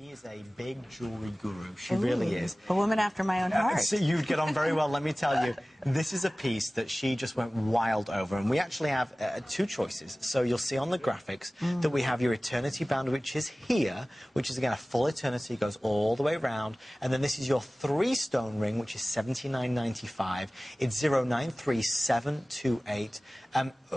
She is a big jewelry guru. She really is. A woman after my own heart. So you get on very well, let me tell you. This is a piece that she just went wild over, and we actually have uh, two choices. So you'll see on the graphics Mm. that we have your eternity band, which is here, which is again a full eternity, goes all the way around, and then this is your three-stone ring, which is 79.95. It's 093728. Um,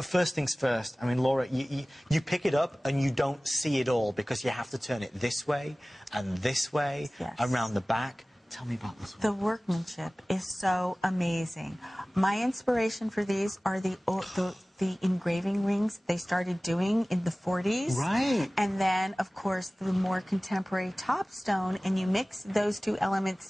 first things first. I mean, Laura, you, you, you pick it up and you don't see it all because you have to turn it this way and this way Yes. around the back. Tell me about this one. The workmanship is so amazing. My inspiration for these are the the, the engraving rings they started doing in the 40s. Right. And then, of course, the more contemporary top stone, and you mix those two elements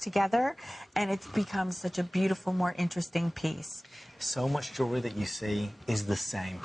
together, and it becomes such a beautiful, more interesting piece. So much jewelry that you see is the same.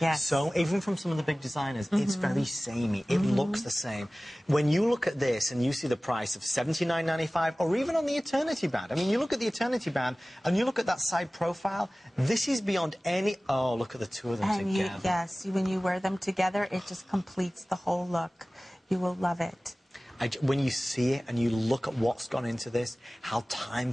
Yes. So even from some of the big designers, it's mm-hmm. very samey. It mm-hmm. looks the same. When you look at this and you see the price of $79.95, or even on the Eternity Band, I mean, you look at the Eternity Band and you look at that side profile, this is beyond any. Oh, look at the two of them And you, together. yes, when you wear them together, it just completes the whole look. You will love it. I when you see it and you look at what's gone into this, how time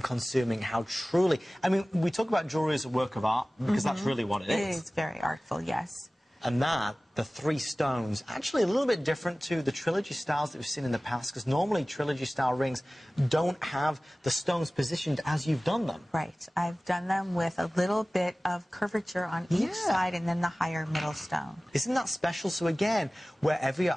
consuming, how truly. I mean, we talk about jewelry as a work of art because that's mm-hmm. really what it is. It is very artful, yes. And that, the three stones, actually a little bit different to the trilogy styles that we've seen in the past, because normally trilogy style rings don't have the stones positioned as you've done them. Right. I've done them with a little bit of curvature on each Yeah. side and then the higher middle stone. Isn't that special? So again, wherever your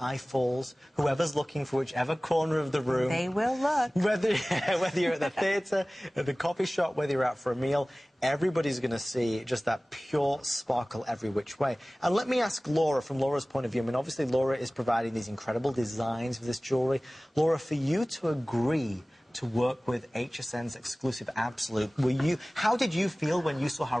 eye falls, whoever's looking for whichever corner of the room, They will look. whether whether you're at the theatre, at the coffee shop, whether you're out for a meal, everybody's going to see just that pure sparkle every which way. And let me ask Laura, from Laura's point of view, I mean, obviously Laura is providing these incredible designs for this jewellery. Laura, for you to agree to work with HSN's exclusive Absolute, were you? How did you feel when you saw how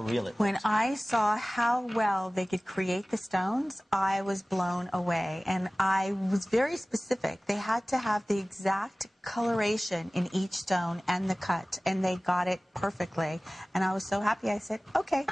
real it was? When I saw how well they could create the stones, I was blown away. And I was very specific. They had to have the exact coloration in each stone and the cut, and they got it perfectly. And I was so happy. I said, okay,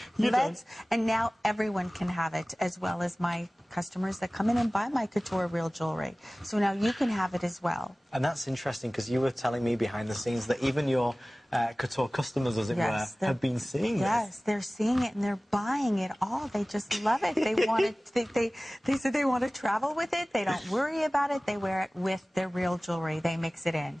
You're let's. And now everyone can have it, as well as my customers that come in and buy my couture real jewelry. So now you can have it as well. And that's interesting because you were telling me behind the scenes that even your uh, couture customers, as it Yes, were, have been seeing this. Yes, they're seeing it and they're buying it all. They just love it. They want it. They, they, they said they want to travel with it. They don't worry about it. They wear it with their real jewelry. They mix it in.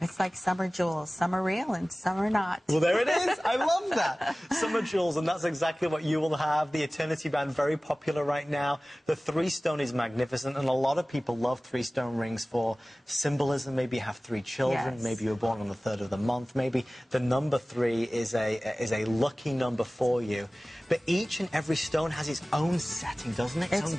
It's like summer jewels. Some are real and some are not. Well, there it is. I love that. Summer jewels, and that's exactly what you will have. The Eternity Band, very popular right now. The three stone is magnificent, and a lot of people love three stone rings for symbolism. Maybe you have three children. Yes. Maybe you were born on the third of the month. Maybe the number three is a is a lucky number for you. But each and every stone has its own setting, doesn't it? Its own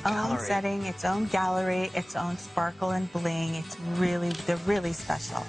gallery. setting, its own gallery, its own sparkle and bling. It's really, they're really special.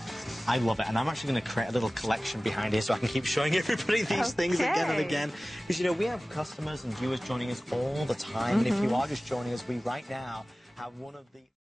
I love it, and I'm actually going to create a little collection behind here so I can keep showing everybody these things again and again. Because, you know, we have customers and viewers joining us all the time, and if you mm-hmm. are just joining us, we right now have one of the...